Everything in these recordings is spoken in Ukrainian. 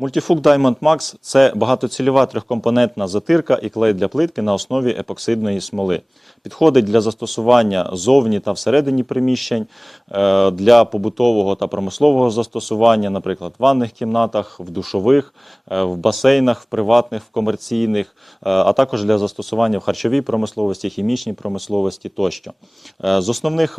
Multifook Diamond Max це багатоцільова трьохкомпонентна затирка і клей для плитки на основі епоксидної смоли. Підходить для застосування зовні та всередині приміщень, е, для побутового та промислового застосування, наприклад, в ванних кімнатах, в душових, е, в басейнах, в приватних, в комерційних, е, а також для застосування в харчовій промисловості, хімічній промисловості тощо. З основних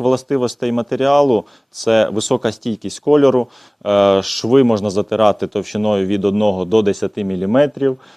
властивостей матеріалу це висока стійкість кольору, шви можна затирати товщиною від 1 до 10 мм,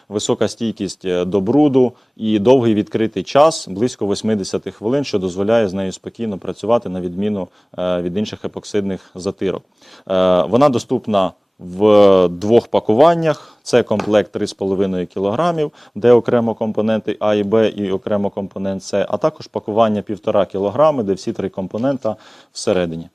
висока стійкість е, до бруду і довгий відкритий час близько 80 хвилин, що дозволяє з нею спокійно працювати на відміну е, від інших епоксидних затирок. Е, Вона доступна в двох пакуваннях. Це комплект 3,5 кг, де окремо компоненти А і Б і окремо компонент С, а також пакування 1,5 кг, де всі три компонента всередині.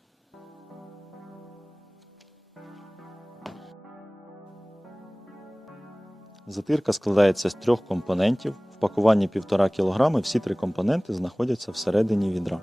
Затирка складається з трьох компонентів. В пакуванні 1,5 кг всі три компоненти знаходяться всередині відра.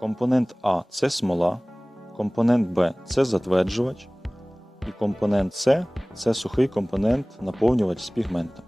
Компонент А це смола, компонент Б це затверджувач, і компонент С це сухий компонент наповнювач з пігментом.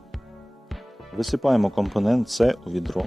Висипаємо компонент С у відро.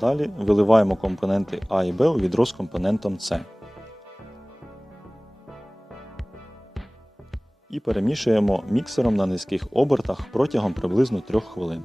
Далі виливаємо компоненти А і Б у відро з компонентом С. І перемішуємо міксером на низьких обертах протягом приблизно 3 хвилин.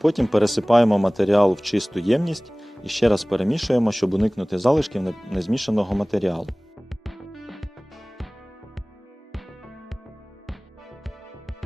Потім пересипаємо матеріал в чисту ємність і ще раз перемішуємо, щоб уникнути залишків незмішаного матеріалу.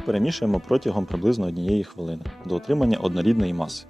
Перемішуємо протягом приблизно однієї хвилини до отримання однорідної маси.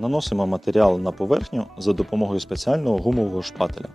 Наносимо матеріал на поверхню за допомогою спеціального гумового шпателя.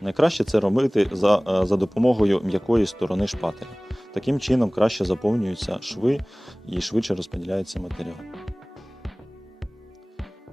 Найкраще це робити за, е, за допомогою м'якої сторони шпателя. Таким чином краще заповнюються шви і швидше розподіляється матеріал.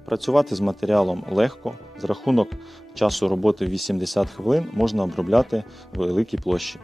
Працювати з матеріалом легко. За рахунок часу роботи 80 хвилин можна обробляти великі площі.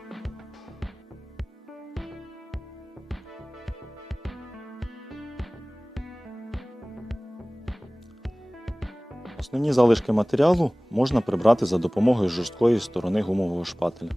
Основні залишки матеріалу можна прибрати за допомогою жорсткої сторони гумового шпателя.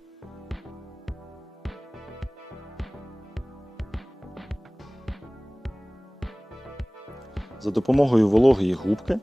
За допомогою вологої губки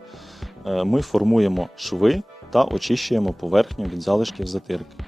е, ми формуємо шви та очищуємо поверхню від залишків затирки.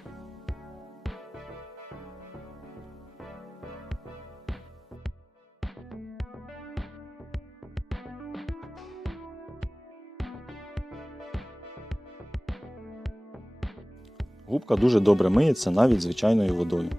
Губка дуже добре миється навіть звичайною водою.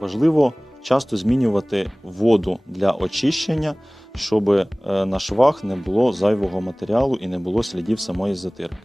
Важливо часто змінювати воду для очищення, щоб е, на швах не було зайвого матеріалу і не було слідів самої затирки.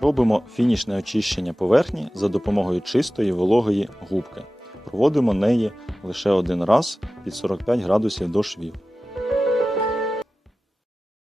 Робимо фінішне очищення поверхні за допомогою чистої вологої губки. Проводимо неї лише один раз під 45 градусів до швів.